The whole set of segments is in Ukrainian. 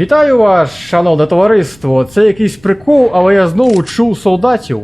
Вітаю вас, шановне товариство. Це якийсь прикол, але я знову чув солдатів.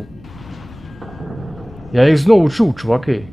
Я їх знову чув, чуваки.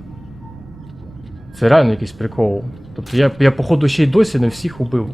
Це реально якийсь прикол. Тобто я, я походу, ще й досі не всіх убив.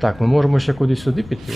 Так, ми можемо ще кудись сюди піти.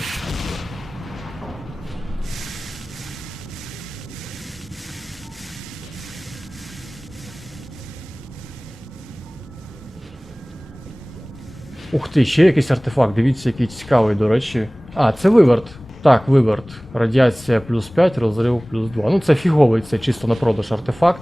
Ух ти, ще якийсь артефакт. Дивіться, який цікавий, до речі. А, це виверт. Так, виверт. Радіація плюс 5, розрив плюс 2. Ну це фіговий, це чисто на продаж артефакт.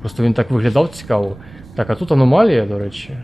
Просто він так виглядав цікаво. Так, а тут аномалія, до речі.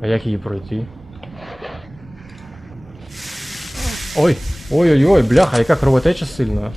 А як її пройти? Ой! Ой-ой-ой, бляха, яка кровотеча сильна.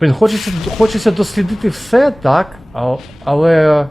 Блін, хочеться, хочеться дослідити все, так, але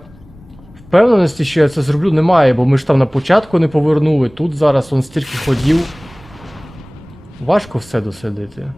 впевненості, що я це зроблю, немає, бо ми ж там на початку не повернули. Тут зараз он стільки ходів. Важко все дослідити.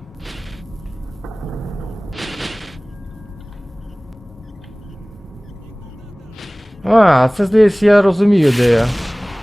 А, це здається, я розумію, де я.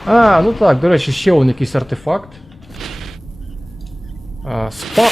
А, ну так, до речі, ще он якийсь артефакт. А, спа.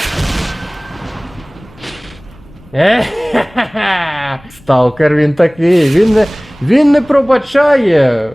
Е-хе-хе-хе. Сталкер він такий, він не, він не пробачає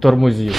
тормозів.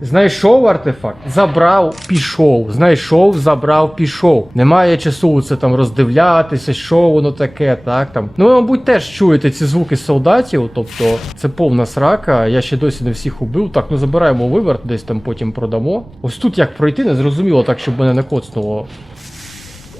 Знайшов артефакт, забрав, пішов. Знайшов, забрав, пішов. Немає часу це там роздивлятися, що воно таке, так там. Ну, ви, мабуть, теж чуєте ці звуки солдатів, тобто це повна срака. Я ще досі не всіх убив. Так, ну забираємо виверт, десь там потім продамо. Ось тут як пройти, не зрозуміло так, щоб мене не коцнуло.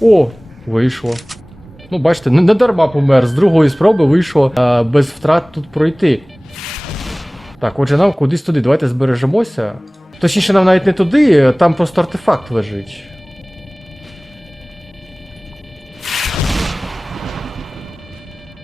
О, вийшло. Ну, бачите, не, дарма помер. З другої спроби вийшло е, без втрат тут пройти. Так, отже, нам кудись туди. Давайте збережемося. Точніше, нам навіть не туди, там просто артефакт лежить.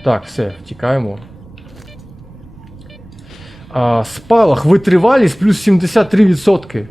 Так, все, втікаємо. А, спалах, витривалість плюс 73%.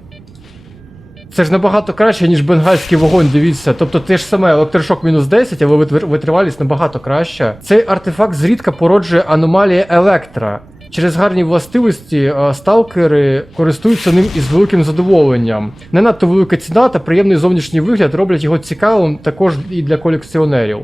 Це ж набагато краще, ніж бенгальський вогонь, дивіться. Тобто те ж саме електрошок мінус 10, але витривалість набагато краща. Цей артефакт зрідка породжує аномалії електра. Через гарні властивості е, сталкери користуються ним із великим задоволенням. Не надто велика ціна та приємний зовнішній вигляд роблять його цікавим також і для колекціонерів.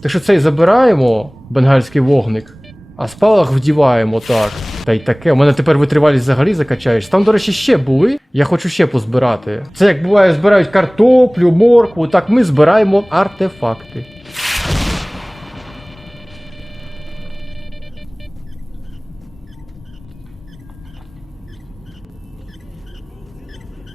Так що цей забираємо, бенгальський вогник, а спалах вдіваємо так. Та й таке. У мене тепер витривалість взагалі закачаєш. Там, до речі, ще були. Я хочу ще позбирати. Це як буває, збирають картоплю, моркву. Так ми збираємо артефакти.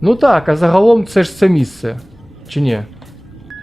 Ну так, а загалом це ж це місце. Чи ні?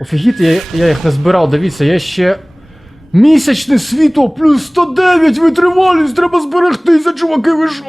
Офігіт, я, я їх не збирав, дивіться, я ще. Місячне світло плюс 109 витривалість, треба зберегтися, чуваки, ви що?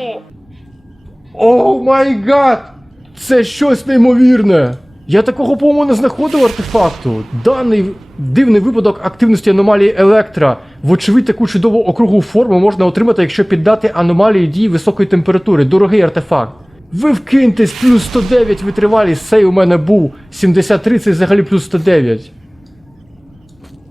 Оу май гад! Це щось неймовірне! Я такого, по-моєму, не знаходив артефакту. Даний дивний випадок активності аномалії електра. Вочевидь, таку чудову округлу форму можна отримати, якщо піддати аномалії дії високої температури. Дорогий артефакт. Ви вкиньтесь плюс 109 витривалість, цей у мене був 73, це взагалі плюс 109.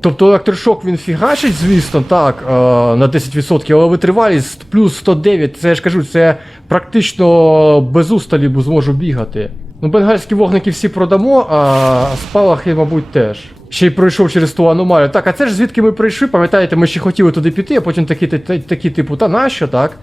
Тобто електрошок він фігачить, звісно, так, е, на 10%, але витривалість плюс 109, це я ж кажу, це практично без усталі зможу бігати. Ну, бенгальські вогники всі продамо, а спалахи, мабуть, теж. Ще й пройшов через ту аномалію. Так, а це ж звідки ми прийшли, пам'ятаєте, ми ще хотіли туди піти, а потім такі, такі, такі типу, та нащо, так?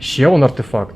Ще он артефакт.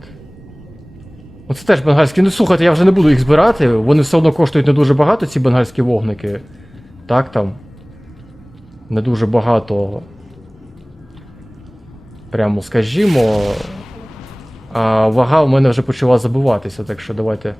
Оце теж бенгальські. Ну слухайте, я вже не буду їх збирати, вони все одно коштують не дуже багато, ці бенгальські вогники. Так там. Не дуже багато. Прямо скажімо. А вага в мене вже почала забиватися, так що давайте.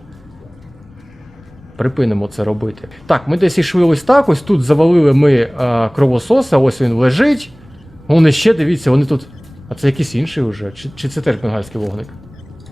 Припинимо це робити. Так, ми десь йшли ось так, ось тут завалили ми а, кровососа, ось він лежить. Вони ще, дивіться, вони тут. А це якийсь інший вже? Чи, чи це теж бенгальський вогник?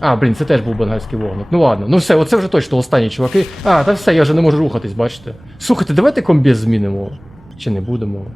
А, блін, це теж був бенгальський вогник. Ну ладно, ну все, оце вже точно останні чуваки. А, та все, я вже не можу рухатись, бачите. Слухайте, давайте комбіз змінимо. Чи не будемо?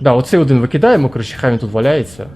Да, оцей один викидаємо, коротше, хай він тут валяється.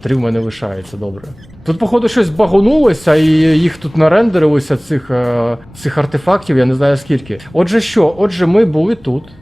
Три в мене лишається, добре. Тут, походу, щось багонулося, і їх тут нарендерилося, цих, е, цих артефактів, я не знаю скільки. Отже, що? Отже, ми були тут.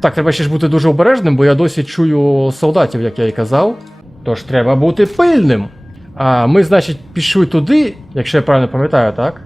Так, треба ще ж бути дуже обережним, бо я досі чую солдатів, як я і казав. Тож треба бути пильним. А ми, значить, пішли туди, якщо я правильно пам'ятаю, так?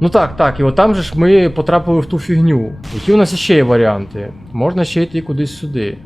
Ну так, так, і от там же ж ми потрапили в ту фігню. Які у нас ще є варіанти? Можна ще йти кудись сюди.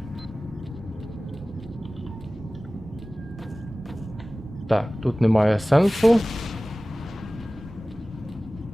Так, тут немає сенсу.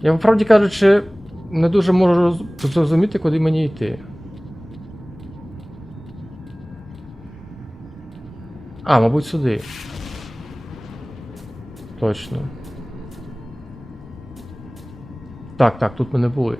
Я, правді кажучи, не дуже можу зрозуміти, куди мені йти. А, мабуть, сюди. Точно. Так, так, тут ми не були.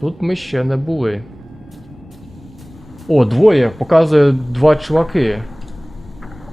Тут ми ще не були. О, двоє. Показує два чуваки.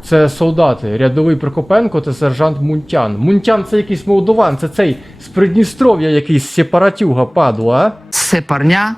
Це солдати. Рядовий Прокопенко та сержант Мунтян. Мунтян це якийсь молдован, це цей з Придністров'я якийсь сепаратюга падла, а? сепарня,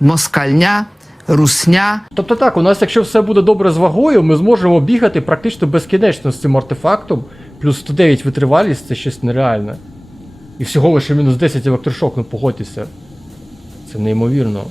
москальня, русня, Тобто так, у нас, якщо все буде добре з вагою, ми зможемо бігати практично безкінечно з цим артефактом. Плюс 109 витривалість це щось нереальне. І всього лише мінус 10 електрошок, ну погодьтеся. Це неймовірно.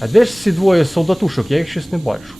А де ж ці двоє солдатушок? Я їх щось не бачу.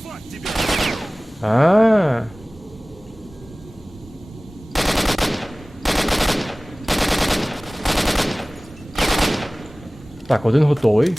А. Так, один готовий.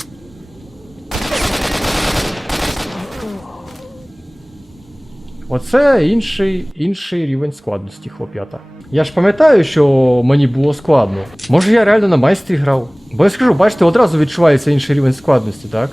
Оце інший, інший рівень складності, хлоп'ята. Я ж пам'ятаю, що мені було складно. Може я реально на майстрі грав? Бо я скажу, бачите, одразу відчувається інший рівень складності, так?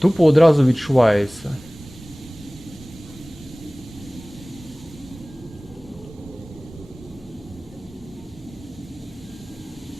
Тупо одразу відчувається.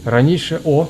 Раніше. О!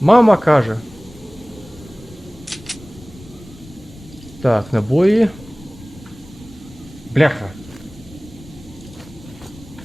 Мама каже. Так, набої. Бляха.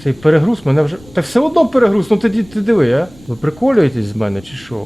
Цей перегруз мене вже. Та все одно перегруз, ну тоді ти диви, а? Ви приколюєтесь з мене чи що?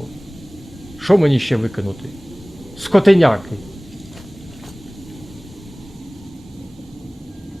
Що мені ще викинути? Скотеняки.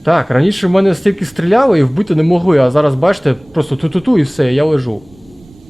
Так, раніше в мене стільки стріляли і вбити не могли, а зараз бачите, просто ту-ту-ту і все, я лежу.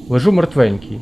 Лежу мертвенький.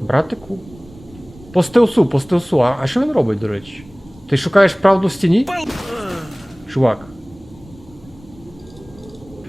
Братику. По стелсу, по стелсу. А, а що він робить, до речі? Ти шукаєш правду в стіні? Чувак.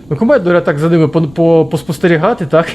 Ну кумедно так за ними по, по, поспостерігати, так?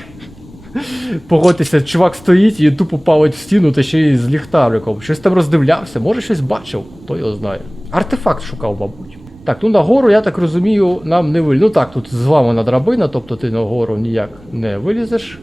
Погодьтеся, чувак стоїть і тупо палить в стіну, та ще й з ліхтариком. Щось там роздивлявся, може щось бачив, хто його знає. Артефакт шукав, мабуть. Так, ну нагору, я так розумію, нам не виліз. Ну так, тут зламана драбина, тобто ти нагору ніяк не вилізеш.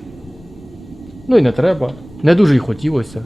Ну і не треба. Не дуже й хотілося.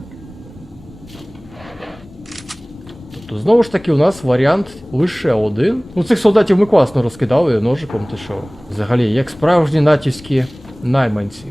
Тобто, знову ж таки, у нас варіант лише один. Ну, цих солдатів ми класно розкидали ножиком, ти що. Взагалі, як справжні натівські найманці.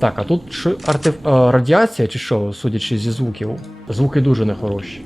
Так, а тут що, артеф... а, радіація чи що, судячи зі звуків? Звуки дуже нехороші.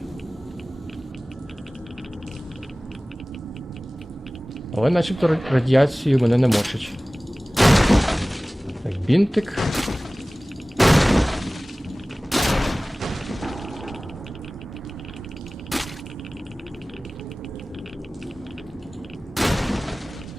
Але начебто ра- радіацією мене не мочить. Так, бінтик.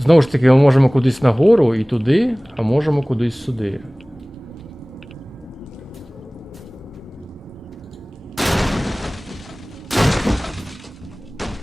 Знову ж таки, ми можемо кудись нагору і туди, а можемо кудись сюди.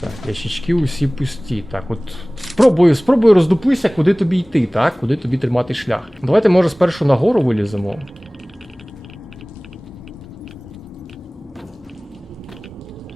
Так, ящички усі пусті. Так, от спробую, спробую роздуплися, куди тобі йти, так? Куди тобі тримати шлях. Давайте, може, спершу нагору виліземо.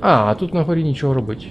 А, а тут на горі нічого робити.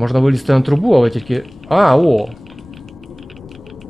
Можна вилізти на трубу, але тільки. А, о!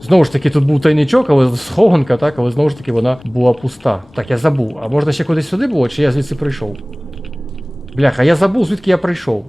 Знову ж таки, тут був тайничок, але схованка, так, але знову ж таки вона була пуста. Так, я забув. А можна ще кудись сюди було, чи я звідси прийшов? Бляха, я забув, звідки я прийшов.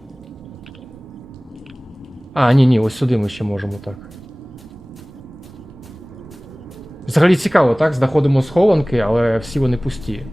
А, ні, ні, ось сюди ми ще можемо так. Взагалі цікаво, так? Знаходимо схованки, але всі вони пусті.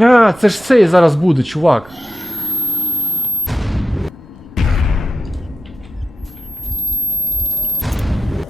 А, це ж цей зараз буде, чувак.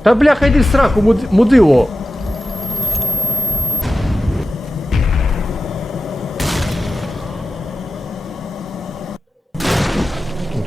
Та бляха, йди в сраку, муд- мудило.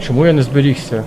Чому я не зберігся?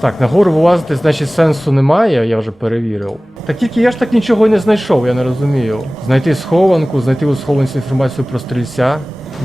Так, нагору вилазити, значить, сенсу немає, я вже перевірив. Так тільки я ж так нічого і не знайшов, я не розумію. Знайти схованку, знайти у схованці інформацію про стрільця.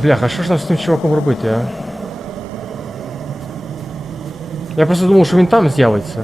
Бляха, що ж нам з тим чуваком робити, а? Я просто думав, що він там з'явиться.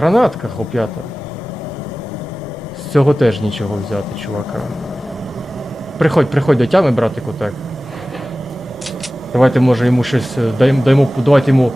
Гранатка хлоп'ята. З цього теж нічого взяти, чувака. Приходь, приходь до тями, братику, так. Давайте, може, йому щось е, даємо, даємо давайте йому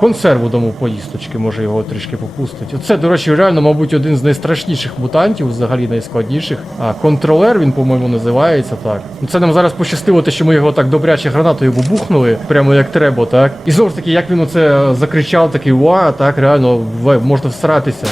консерву дамо поїсточки, може його трішки попустить. Оце, до речі, реально, мабуть, один з найстрашніших мутантів, взагалі найскладніших. А, контролер він, по-моєму, називається так. Ну це нам зараз пощастило, те, що ми його так добряче гранатою бухнули, прямо як треба, так. І знову ж таки, як він оце е, закричав, такий уа, так, реально, можна всратися.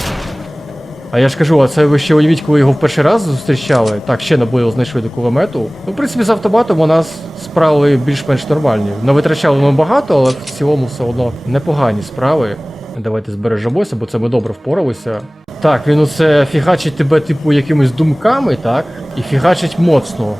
А я ж кажу, а це ви ще уявіть, коли його в перший раз зустрічали. Так, ще набою знайшли до кулемету. Ну, в принципі, з автоматом у нас справи більш-менш нормальні. Не витрачали ми багато, але в цілому все одно непогані справи. Давайте збережемося, бо це ми добре впоралися. Так, він оце фігачить тебе, типу, якимись думками, так? І фігачить моцно.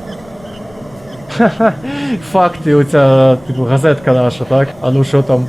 Ха-ха, факти, оця, типу, газетка наша, так? А ну що там?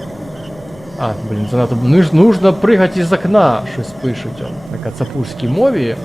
А, блін, занадто. Ну, ж нужно пригати із окна, щось пишуть он. На кацапурській мові.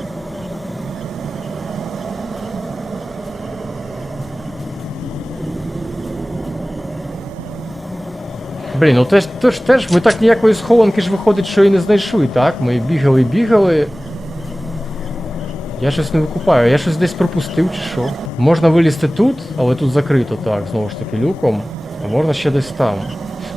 Блін, ну теж, теж, теж ми так ніякої схованки ж виходить, що і не знайшли, так? Ми бігали, бігали. Я щось не викупаю, я щось десь пропустив чи що. Можна вилізти тут, але тут закрито, так, знову ж таки, люком. А можна ще десь там.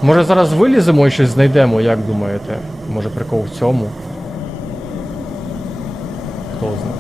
Може зараз виліземо і щось знайдемо, як думаєте? Може прикол в цьому? Хто знає.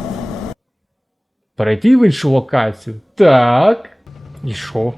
Перейти в іншу локацію. Так. І що?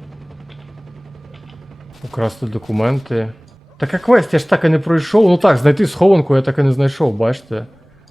Украсти документи. Так а квест я ж так і не пройшов. Ну так, знайти схованку я так і не знайшов, бачите?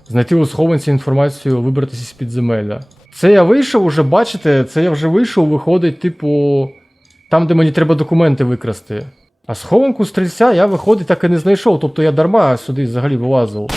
Знайти у схованці інформацію, вибратися з підземелля. Це я вийшов уже, бачите, це я вже вийшов, виходить, типу, там, де мені треба документи викрасти. А схованку стрільця я, виходить, так і не знайшов. Тобто я дарма сюди взагалі вилазив.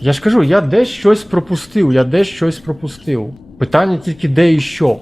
Я ж кажу, я десь щось пропустив, я десь щось пропустив. Питання тільки де і що.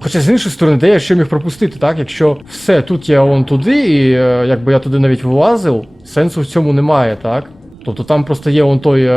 Хоча з іншої сторони, де я ще міг пропустити, так? Якщо все, тут я вон туди, і е, якби я туди навіть вилазив, сенсу в цьому немає, так? Тобто там просто є вон той е,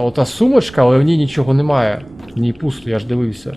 ота сумочка, але в ній нічого немає. В ній пусто, я ж дивився.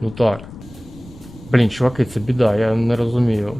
Ну так. Блін, чуваки, це біда, я не розумію.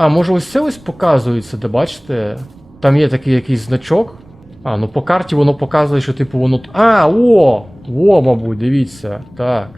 А, може ось це ось показується, де бачите? Там є такий якийсь значок. А, ну по карті воно показує, що типу воно. А, о! О, мабуть, дивіться. Так.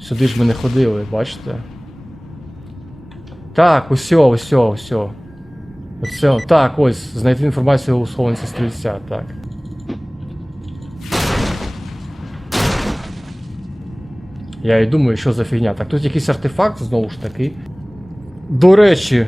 Сюди ж ми не ходили, бачите? Так, усьо, усьо, усьо. Оце, так, ось, знайти інформацію у схованці стрільця, так. Я і думаю, що за фігня. Так, тут якийсь артефакт, знову ж таки. До речі,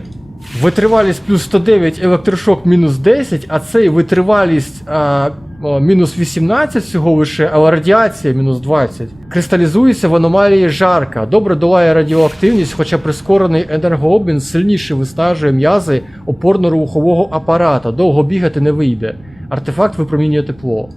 витривалість плюс 109, електрошок мінус 10, а цей витривалість а, а, мінус 18 всього лише, але радіація мінус 20. Кристалізується в аномалії жарка. Добре долає радіоактивність, хоча прискорений енергообмін сильніше виснажує м'язи опорно-рухового апарата. Довго бігати не вийде. Артефакт випромінює тепло.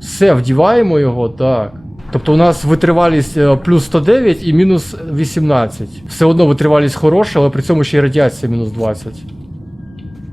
Все, вдіваємо його, так. Тобто у нас витривалість е, плюс 109 і мінус 18. Все одно витривалість хороша, але при цьому ще й радіація мінус 20.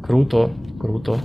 Круто, круто.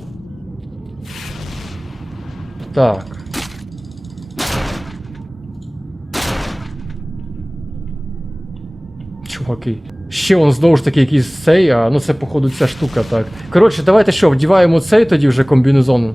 Так. Чуваки. Ще он знову ж таки якийсь цей, а ну це походу ця штука, так. Коротше, давайте що, вдіваємо цей тоді вже комбінезон.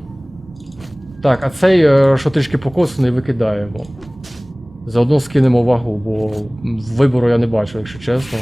Так, а цей, е, що трішки покосаний, викидаємо. Заодно скинемо вагу, бо вибору я не бачу, якщо чесно.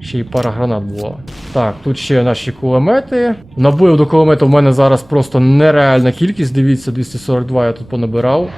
Ще й пара гранат була. Так, тут ще наші кулемети. Набоїв до кулемету в мене зараз просто нереальна кількість. Дивіться, 242 я тут понабирав.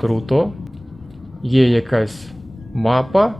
Круто. Є якась мапа.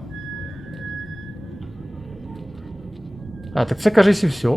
А, так це кажись і все.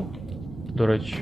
До речі.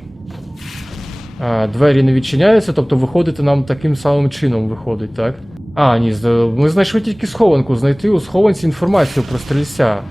А, двері не відчиняються, тобто виходити нам таким самим чином виходить, так? А, ні, ми знайшли тільки схованку. Знайти у схованці інформацію про стрільця.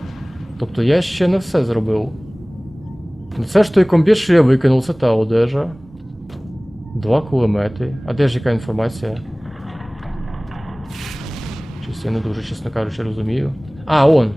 Тобто я ще не все зробив. Ну це ж той комбіт, що я викинув, це та одежа. Два кулемети. А де ж яка інформація? Щось я не дуже, чесно кажучи, розумію. А, он.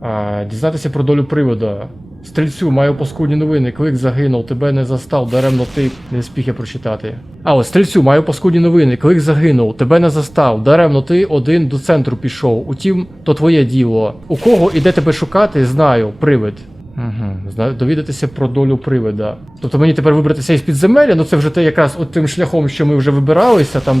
А, дізнатися про долю привода. Стрільцю, маю паскудні новини. Клик загинув, тебе не застав, даремно ти не спіх я прочитати. А, ось стрільцю, маю паскудні новини. Клик загинув, тебе не застав, даремно ти один до центру пішов. Утім, то твоє діло. У кого і де тебе шукати, знаю, привид. Угу. Довідатися про долю привида. Тобто мені тепер вибратися із підземелля, ну це вже те якраз от тим шляхом, що ми вже вибиралися, там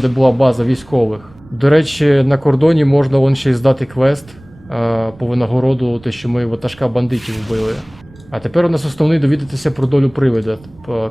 де була база військових. До речі, на кордоні можна вон ще й здати квест по винагороду, те, що ми ватажка бандитів вбили. А тепер у нас основний довідатися про долю привида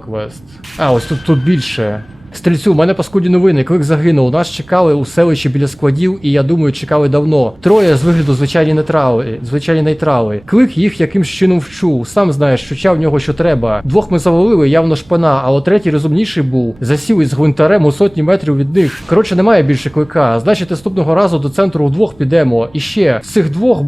квест. А, ось тут, тут більше. Стрільцю, у мене паскудні новини, клик загинув. Нас чекали у селищі біля складів, і я думаю, чекали давно. Троє з вигляду звичайні нейтрали, звичайні нейтрали. Клик їх якимсь чином вчув. Сам знаєш, що в нього що треба. Двох ми завалили, явно шпана, а от третій розумніший був. Засів із гвинтарем у сотні метрів від них. Коротше, немає більше клика. Значить, наступного разу до центру вдвох підемо. І ще з цих двох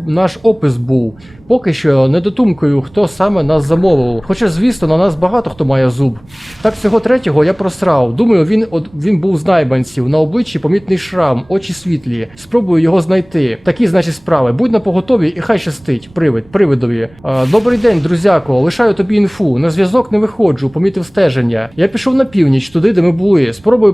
наш опис був. Поки що не дотумкою, хто саме нас замовив. Хоча, звісно, на нас багато хто має зуб. Так цього третього я просрав. Думаю, він от він був з найбанців. На обличчі помітний шрам, очі світлі. Спробую його знайти. Такі, значить, справи. Будь на поготові і хай щастить. Привид, привидові. А, добрий день, друзяко. Лишаю тобі інфу. На зв'язок не виходжу, помітив стеження. Я пішов на північ, туди, де ми були. Спробую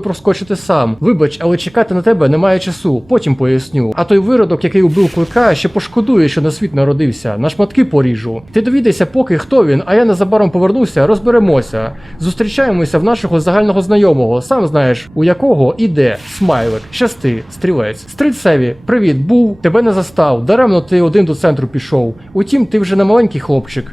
проскочити сам. Вибач, але чекати на тебе немає часу. Потім поясню. А той виродок, який убив клика, ще пошкодує, що на світ народився. На шматки поріжу. Ти довідайся, поки хто він, а я незабаром повернуся, розберемося. Зустрічаємося в нашого загального знайомого. Сам знаєш, у якого і де. Смайлик, щасти, стрілець. Стрільцеві, привіт, був, тебе не застав. Даремно ти один до центру пішов. Утім, ти вже не маленький хлопчик.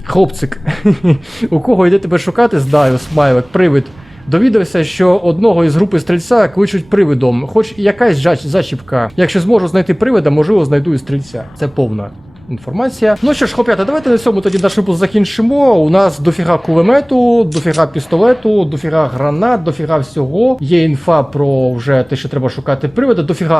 Хлопцик. у кого йде тебе шукати, здаю, смайлик, привид. Довідався, що одного із групи стрільця кличуть привидом, хоч і якась зачіпка. Якщо зможу знайти привида, можливо, знайду і стрільця. Це повна інформація. Ну що ж, хлоп'ята, давайте на цьому тоді наш випуск закінчимо. У нас дофіга кулемету, дофіга пістолету, дофіга гранат, дофіга всього. Є інфа про вже те, що треба шукати привида, дофіга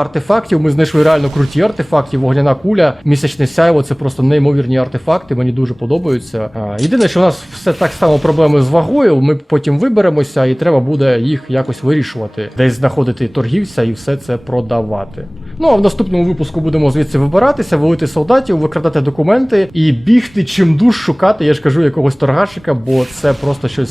артефактів. Ми знайшли реально круті артефакти. Вогняна куля, місячне сяйво це просто неймовірні артефакти. Мені дуже подобаються. Єдине, що у нас все так само проблеми з вагою. Ми потім виберемося, і треба буде їх якось вирішувати, десь знаходити торгівця і все це продавати. Ну а в наступному випуску будемо звідси вибиратися, валити солдатів, викрадати документи і бігти чим душ шукати, я ж кажу, якогось торгашика, бо це просто щось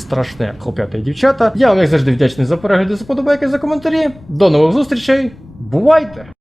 страшне. Хлоп'ята і дівчата. Я вам як завжди вдячний за перегляди, за подобайки, за коментарі. До нових зустрічей. Бувайте!